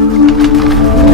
thank you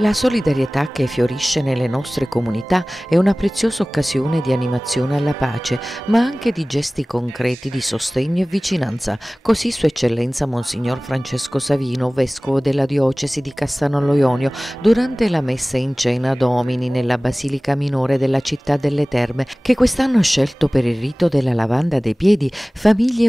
La solidarietà che fiorisce nelle nostre comunità è una preziosa occasione di animazione alla pace, ma anche di gesti concreti di sostegno e vicinanza. Così Sua Eccellenza Monsignor Francesco Savino, vescovo della diocesi di Cassano Ionio, durante la messa in cena Domini nella Basilica Minore della città delle Terme, che quest'anno ha scelto per il rito della lavanda dei piedi famiglie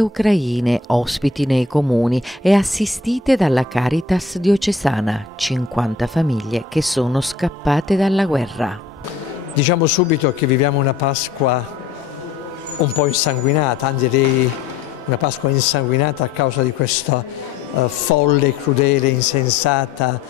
ucraine, ospiti nei comuni e assistite dalla Caritas diocesana, 50 famiglie che sono scappate dalla guerra. Diciamo subito che viviamo una Pasqua un po' insanguinata, anzi direi una Pasqua insanguinata a causa di questa uh, folle, crudele, insensata,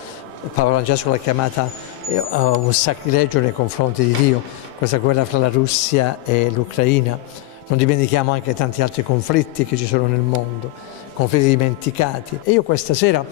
Paolo Francesco l'ha chiamata uh, un sacrilegio nei confronti di Dio, questa guerra fra la Russia e l'Ucraina. Non dimentichiamo anche tanti altri conflitti che ci sono nel mondo, conflitti dimenticati. E io questa sera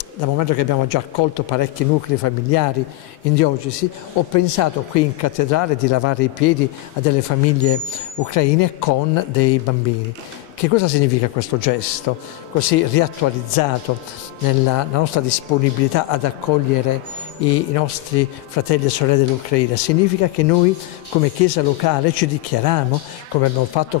dal momento che abbiamo già accolto parecchi nuclei familiari in diocesi, ho pensato qui in cattedrale di lavare i piedi a delle famiglie ucraine con dei bambini. Che cosa significa questo gesto così riattualizzato nella, nostra disponibilità ad accogliere i, nostri fratelli e sorelle dell'Ucraina? Significa che noi come Chiesa locale ci dichiariamo, come abbiamo fatto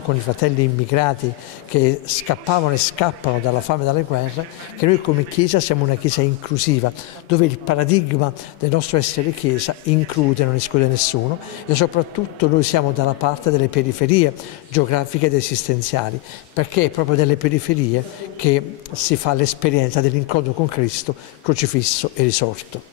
con i fratelli immigrati che scappavano e scappano dalla fame e dalle guerre, che noi come Chiesa siamo una Chiesa inclusiva, dove il paradigma del nostro essere Chiesa include, non esclude nessuno e soprattutto noi siamo dalla parte delle periferie geografiche ed esistenziali, perché è proprio delle periferie che si fa l'esperienza dell'incontro con Cristo crocifisso e risorto.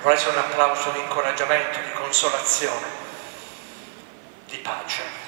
Vuole essere un applauso di incoraggiamento, di consolazione, di pace.